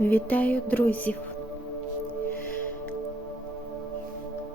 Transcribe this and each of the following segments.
Вітаю друзів!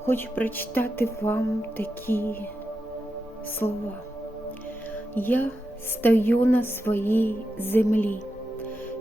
Хочу прочитати вам такі слова. Я стою на своїй землі.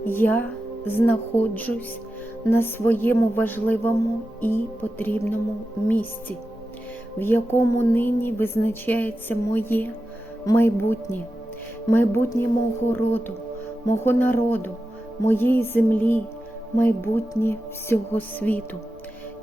Я знаходжусь на своєму важливому і потрібному місці, в якому нині визначається моє майбутнє, майбутнє мого роду, мого народу, моєї землі, майбутнє всього світу.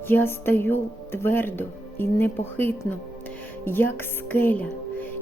Я стою твердо і непохитно, як скеля,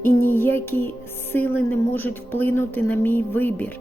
і ніякі сили не можуть вплинути на мій вибір.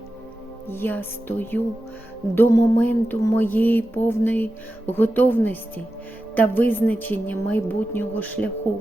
Я стою до моменту моєї повної готовності та визначення майбутнього шляху.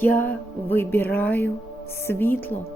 Я вибираю світло.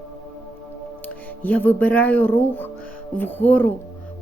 Я вибираю рух вгору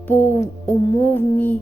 по умовній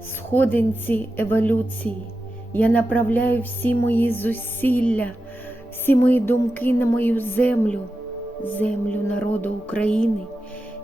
сходинці еволюції. Я направляю всі мої зусилля, всі мої думки на мою землю, землю народу України,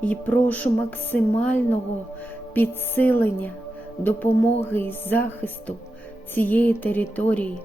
і прошу максимального підсилення, допомоги і захисту цієї території.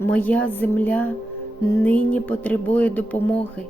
Моя земля нині потребує допомоги,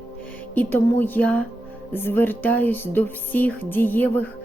і тому я звертаюсь до всіх дієвих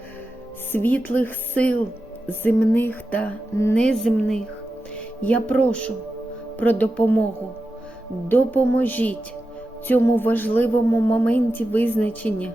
світлих сил, земних та неземних. Я прошу про допомогу. Допоможіть в цьому важливому моменті визначення,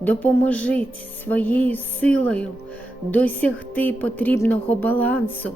допоможіть своєю силою досягти потрібного балансу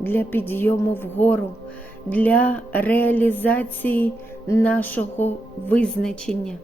для підйому вгору, для реалізації нашого визначення.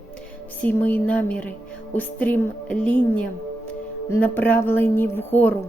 Всі мої наміри, устремління направлені вгору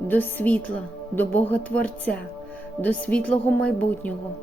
до світла, до Бога Творця, до світлого майбутнього.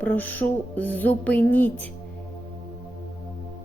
Прошу зупиніть,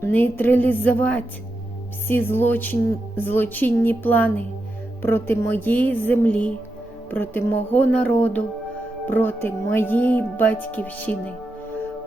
нейтралізувати всі злочин, злочинні плани проти моєї землі, проти мого народу, проти моєї батьківщини.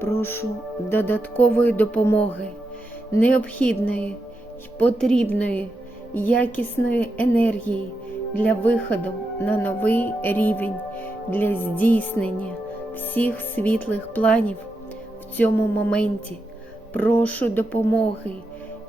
Прошу додаткової допомоги, необхідної й потрібної, якісної енергії для виходу на новий рівень, для здійснення всіх світлих планів в цьому моменті. Прошу допомоги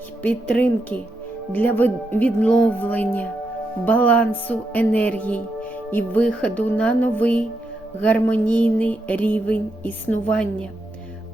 й підтримки для відновлення балансу енергії і виходу на новий гармонійний рівень існування,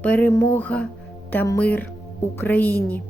перемога та мир Україні.